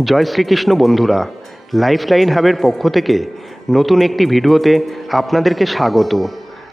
জয় শ্রীকৃষ্ণ বন্ধুরা লাইফলাইন হাবের পক্ষ থেকে নতুন একটি ভিডিওতে আপনাদেরকে স্বাগত।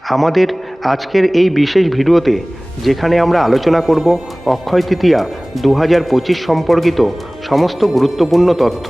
আমাদের আজকের এই বিশেষ ভিডিওতে যেখানে আমরা আলোচনা করব অক্ষয় তৃতীয়া দু হাজার পঁচিশ সম্পর্কিত সমস্ত গুরুত্বপূর্ণ তথ্য।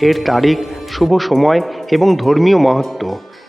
এর তারিখ, শুভ সময় এবং ধর্মীয় মহত্ব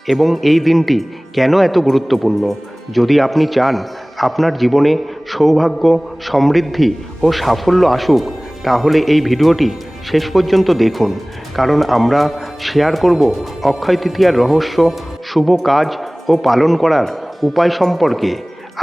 এবং এই দিনটি কেন এত গুরুত্বপূর্ণ? যদি আপনি চান আপনার জীবনে সৌভাগ্য, সমৃদ্ধি ও সাফল্য আসুক তাহলে এই ভিডিওটি শেষ পর্যন্ত দেখুন, কারণ আমরা শেয়ার করব অক্ষয় তৃতীয়ার রহস্য, শুভ কাজ ও পালন করার উপায় সম্পর্কে।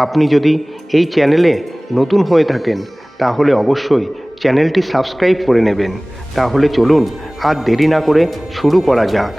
আপনি যদি এই চ্যানেলে নতুন হয়ে থাকেন, তাহলে অবশ্যই চ্যানেলটি সাবস্ক্রাইব করে নেবেন। তাহলে চলুন আর দেরি না করে শুরু করা যাক।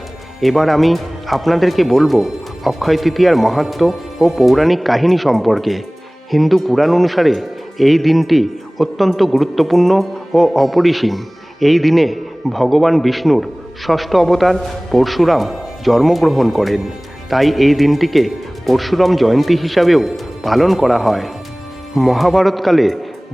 এবার আমি আপনাদেরকে বলব অক্ষয় তৃতীয়ার মাহাত্ম্য ও পৌরাণিক কাহিনী সম্পর্কে। হিন্দু পুরাণ অনুসারে এই দিনটি অত্যন্ত গুরুত্বপূর্ণ ও অপরিসীম। এই দিনে ভগবান বিষ্ণুর ষষ্ঠ অবতার পরশুরাম জন্মগ্রহণ করেন। তাই এই দিনটিকে পরশুরাম জয়ন্তী হিসাবেও পালন করা হয়। মহাভারতকালে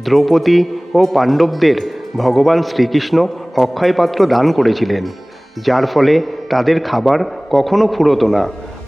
দ্রৌপদী ও পাণ্ডবদের ভগবান শ্রীকৃষ্ণ অক্ষয় পাত্র দান করেছিলেন, যার ফলে তাদের খাবার কখনো ফুরোতো না।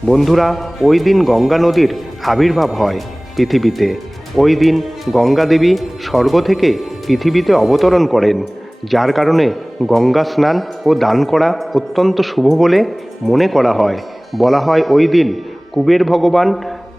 বন্ধুরা, ওই দিন গঙ্গা নদীর আবির্ভাব হয় পৃথিবীতে। ওই দিন গঙ্গা দেবী স্বর্গ থেকে পৃথিবীতে অবতরণ করেন, যার কারণে গঙ্গা স্নান ও দান করা অত্যন্ত শুভ বলে মনে করা হয়। বলা হয় ওই দিন কুবের ভগবান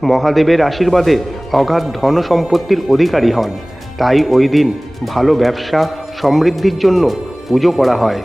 মহাদেবের আশীর্বাদে অগাধ ধন সম্পত্তির অধিকারী হন। তাই ওই দিন ভালো ব্যবসা, সমৃদ্ধির জন্য পুজো করা হয়।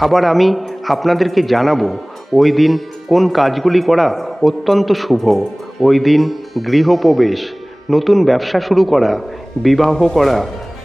আবার আমি আপনাদেরকে জানাব, ওই দিন কোন কাজগুলি করা অত্যন্ত শুভ। ওই দিন গৃহপ্রবেশ, নতুন ব্যবসা শুরু করা, বিবাহ করা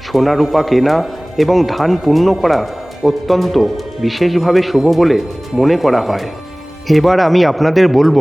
সোনা রূপা কেনা এবং ধান পূর্ণ করা অত্যন্ত বিশেষভাবে শুভ বলে মনে করা হয়। এবার আমি আপনাদের বলব,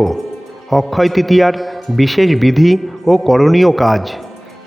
অক্ষয় তৃতীয়ার বিশেষ বিধি ও করণীয় কাজ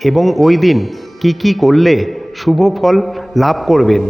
এবং ওই দিন কি কি করলে শুভ ফল লাভ করবেন।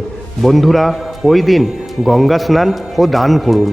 বন্ধুরা, ওই দিন গঙ্গা স্নান ও দান করুন।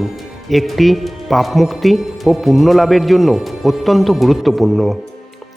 একটি পাপমুক্তি ও পুণ্য লাভের জন্য অত্যন্ত গুরুত্বপূর্ণ।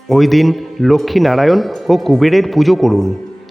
ওই দিন লক্ষ্মী নারায়ণ ও কুবেরের পুজো করুন।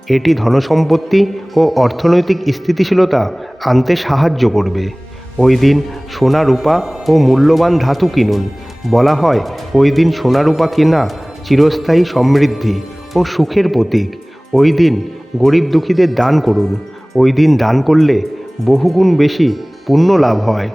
এটি ধনসম্পত্তি ও অর্থনৈতিক স্থিতিশীলতা আনতে সাহায্য করবে। ওই দিন সোনা রূপা ও মূল্যবান ধাতু কিনুন। বলা হয়, ওই দিন সোনা রূপা কেনা চিরস্থায়ী সমৃদ্ধি ও সুখের প্রতীক। ওই দিন গরিব দুঃখীদের দান করুন। ওই দিন দান করলে বহুগুণ বেশি পুণ্য লাভ হয়।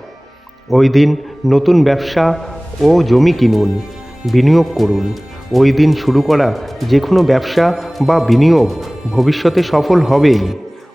ওই দিন নতুন ব্যবসা ও জমি কিনুন। বিনিয়োগ করুন। ওই দিন শুরু করা যে কোনো ব্যবসা বা বিনিয়োগ ভবিষ্যতে সফল হবেই।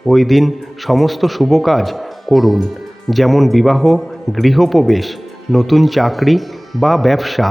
ওই দিন সমস্ত শুভ কাজ করুন, যেমন বিবাহ, গৃহপ্রবেশ, নতুন চাকরি বা ব্যবসা।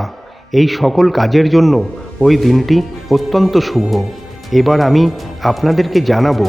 এই সকল কাজের জন্য ওই দিনটি অত্যন্ত শুভ। এবার আমি আপনাদেরকে জানাব,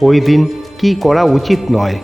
ওই দিন কি করা উচিত নয়।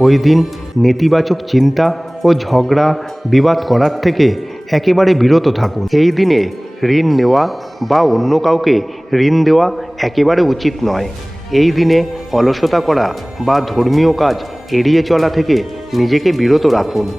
ওই দিন নেতিবাচক চিন্তা ও ঝগড়া বিবাদ করার থেকে একেবারে বিরত থাকুন। এই দিনে ঋণ নেওয়া বা অন্য কাউকে ঋণ দেওয়া একেবারে উচিত নয়। এই দিনে অলসতা করা বা ধর্মীয় কাজ এড়িয়ে চলা থেকে নিজেকে বিরত রাখুন।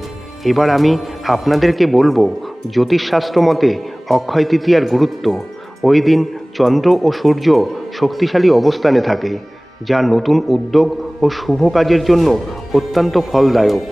এবার আমি আপনাদেরকে বলব, জ্যোতিষশাস্ত্র মতে অক্ষয় তৃতীয়ার গুরুত্ব। ওই দিন চন্দ্র ও সূর্য শক্তিশালী অবস্থানে থাকে, যা নতুন উদ্যোগ ও শুভ কাজের জন্য অত্যন্ত ফলদায়ক।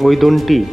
ওই দিনটি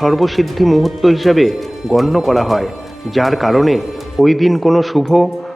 সর্বসিদ্ধি মুহূর্ত হিসাবে গণ্য করা হয়। যার কারণে ওই দিন কোনো শুভ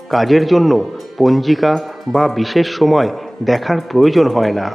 কাজের জন্য পঞ্জিকা বা বিশেষ সময় দেখার প্রয়োজন হয় না।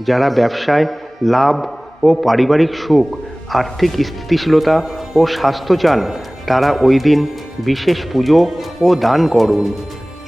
যারা ব্যবসায় লাভ ও পারিবারিক সুখ, আর্থিক স্থিতিশীলতা ও স্বাস্থ্য চান, তারা ওই দিন বিশেষ পুজো ও দান করুন।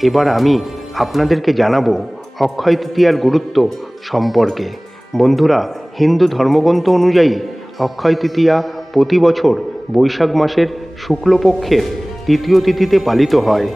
এবার আমি আপনাদেরকে জানাব অক্ষয় তৃতীয়ার গুরুত্ব সম্পর্কে। বন্ধুরা, হিন্দু ধর্মগ্রন্থ অনুযায়ী অক্ষয় তৃতীয়া প্রতি বছর বৈশাখ মাসের শুক্লপক্ষের তৃতীয় তিথিতে পালিত হয়।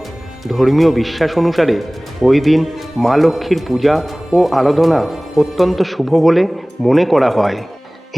ধর্মীয় বিশ্বাস অনুসারে ওই দিন মা লক্ষ্মীর পূজা ও আরাধনা অত্যন্ত শুভ বলে মনে করা হয়।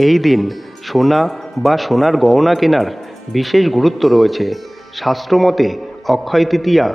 এই দিন সোনা বা সোনার গহনা কেনার বিশেষ গুরুত্ব রয়েছে। শাস্ত্রমতে অক্ষয় তৃতীয়া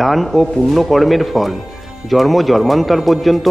দান ও পুণ্যকর্মের ফল। জন্ম জন্মান্তর পর্যন্ত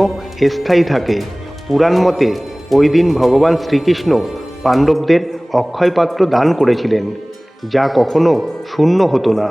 স্থায়ী থাকে। পুরাণ মতে ওই দিন ভগবান শ্রীকৃষ্ণ পাণ্ডবদের অক্ষয় পাত্র দান করেছিলেন, যা কখনো শূন্য হতো না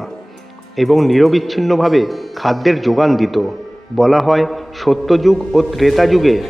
এবং নিরবিচ্ছিন্নভাবে খাদ্যের যোগান দিত। বলা হয়, সত্যযুগ ও ত্রেতা যুগের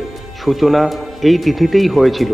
সূচনা এই তিথিতেই হয়েছিল।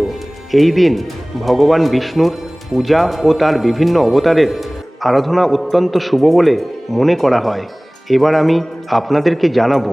এই দিন ভগবান বিষ্ণুর পূজা ও তার বিভিন্ন অবতারের আরাধনা অত্যন্ত শুভ বলে মনে করা হয়। এবার আমি আপনাদেরকে জানাব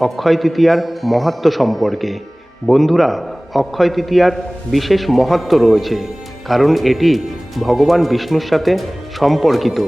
অক্ষয় তৃতীয়ার মহাত্ম সম্পর্কে। বন্ধুরা অক্ষয় তৃতীয়ার বিশেষ মহাত্ম রয়েছে, কারণ এটি ভগবান বিষ্ণুর সাথে সম্পর্কিত।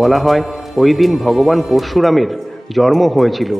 বলা হয়, ওই দিন ভগবান পরশুরামের জন্ম হয়েছিল,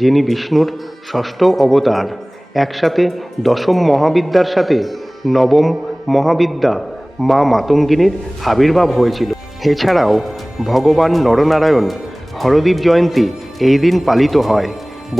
যিনি বিষ্ণুর ষষ্ঠ অবতার। একসাথে দশম মহাবিদ্যার সাথে নবম মহাবিদ্যা মা মাতঙ্গিনীর আবির্ভাব হয়েছিল। এছাড়াও, ভগবান নরনারায়ণ হরদীপ জয়ন্তী এই দিন পালিত হয়।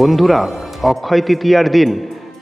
বন্ধুরা, অক্ষয় তৃতীয়ার দিন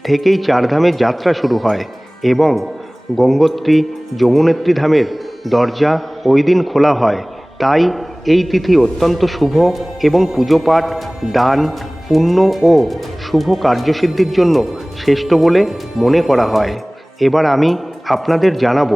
থেকেই চারধামের যাত্রা শুরু হয় এবং গঙ্গোত্রী যমুনেত্রী ধামের দরজা ওই দিন খোলা হয়। তাই এই তিথি অত্যন্ত শুভ এবং পুজো পাঠ, দান, পুণ্য ও শুভ কার্যসিদ্ধির জন্য শ্রেষ্ঠ বলে মনে করা হয়। এবার আমি আপনাদের জানাব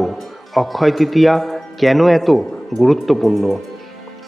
অক্ষয় তৃতীয়া কেন এত গুরুত্বপূর্ণ?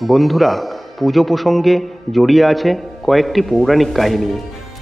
বন্ধুরা, পুজো প্রসঙ্গে জড়িয়ে আছে কয়েকটি পৌরাণিক কাহিনী।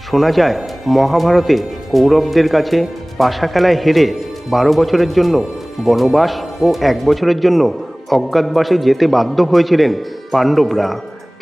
শোনা যায়, মহাভারতে কৌরবদের কাছে পাশা খেলায় হেরে বারো বছরের জন্য বনবাস ও এক বছরের জন্য অজ্ঞাতবাসে যেতে বাধ্য হয়েছিলেন পাণ্ডবরা।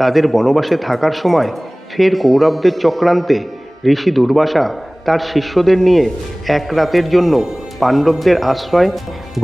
তাদের বনবাসে থাকার সময় ফের কৌরবদের চক্রান্তে ঋষি দুর্বাসা তার শিষ্যদের নিয়ে এক রাতের জন্য পাণ্ডবদের আশ্রয়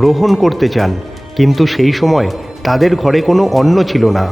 গ্রহণ করতে চান, কিন্তু সেই সময় তাদের ঘরে কোনো অন্ন ছিল না।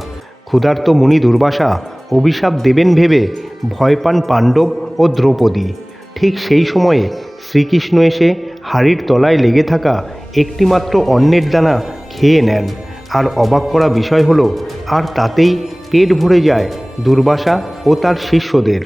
ক্ষুধার্ত মুনি দুর্বাসা অভিশাপ দেবেন ভেবে ভয় পান পাণ্ডব ও দ্রৌপদী। ঠিক সেই সময়ে শ্রীকৃষ্ণ এসে হাড়ির তলায় লেগে থাকা একটিমাত্র অন্নের দানা খেয়ে নেন। আর অবাক করা বিষয় হলো, আর তাতেই পেট ভরে যায় দুর্বাসা ও তার শিষ্যদের।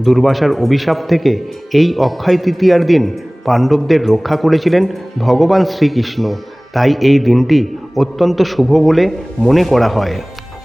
দুর্বাসার অভিশাপ থেকে এই অক্ষয় তৃতীয়ার দিন পাণ্ডবদের রক্ষা করেছিলেন ভগবান শ্রীকৃষ্ণ। তাই এই দিনটি অত্যন্ত শুভ বলে মনে করা হয়।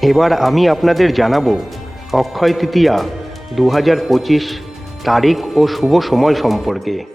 এবার আমি আপনাদের জানাব অক্ষয় তৃতীয়া দু হাজার পঁচিশ তারিখ ও শুভ সময় সম্পর্কে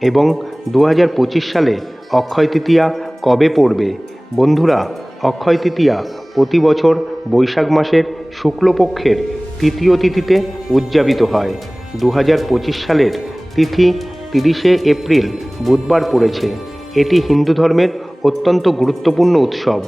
এবং দু হাজার পঁচিশ সালে অক্ষয় তৃতীয়া কবে পড়বে? বন্ধুরা, অক্ষয় তৃতীয়া প্রতি বছর বৈশাখ মাসের শুক্লপক্ষের তৃতীয় তিথিতে উদযাপিত হয়। দু হাজার পঁচিশ সালের তিথি তিরিশে এপ্রিল বুধবার পড়েছে। এটি হিন্দু ধর্মের অত্যন্ত গুরুত্বপূর্ণ উৎসব,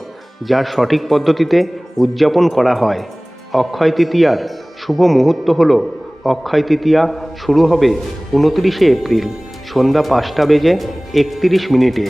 যার সঠিক পদ্ধতিতে উদযাপন করা হয়। অক্ষয় তৃতীয়ার শুভ মুহূর্ত হল, অক্ষয় তৃতীয়া শুরু হবে উনত্রিশে এপ্রিল, সন্ধ্যা পাঁচটা বেজে একত্রিশ মিনিটে।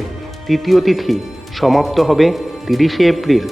তৃতীয় তিথি সমাপ্ত হবে তিরিশে এপ্রিল,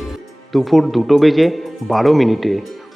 দুপুর দুটো বেজে বারো মিনিটে।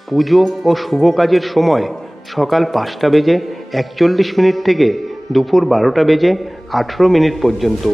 পুজো ও শুভ কাজের সময় সকাল পাঁচটা বেজে একচল্লিশ মিনিট থেকে দুপুর বারোটা বেজে আঠেরো মিনিট পর্যন্ত।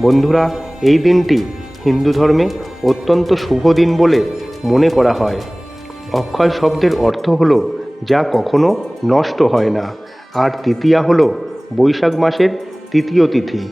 বন্ধুরা, এই দিনটি হিন্দু ধর্মে অত্যন্ত শুভ দিন বলে মনে করা হয়। অক্ষয় শব্দের অর্থ হলো, যা কখনো নষ্ট হয় না। আর তৃতীয়া হলো, বৈশাখ মাসের তৃতীয় তিথি।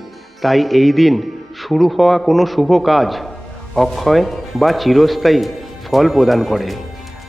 তাই এই দিন শুরু হওয়া কোনো শুভ কাজ অক্ষয় বা চিরস্থায়ী ফল প্রদান করে।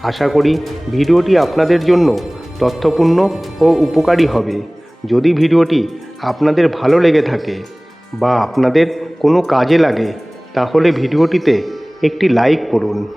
আশা করি ভিডিওটি আপনাদের জন্য তথ্যপূর্ণ ও উপকারী হবে। যদি ভিডিওটি আপনাদের ভালো লেগে থাকে বা আপনাদের কোনো কাজে লাগে, তাহলে ভিডিওটিতে একটি লাইক করুন।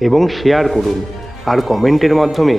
এবং শেয়ার করুন আর কমেন্টের মাধ্যমে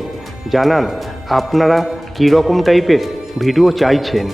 জানান আপনারা কী রকম টাইপের ভিডিও চাইছেন।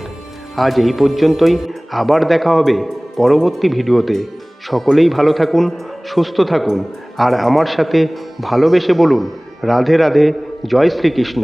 আজ এই পর্যন্তই, আবার দেখা হবে পরবর্তী ভিডিওতে। সকলেই ভালো থাকুন, সুস্থ থাকুন, আর আমার সাথে ভালোবেসে বলুন, রাধে রাধে, জয় শ্রীকৃষ্ণ।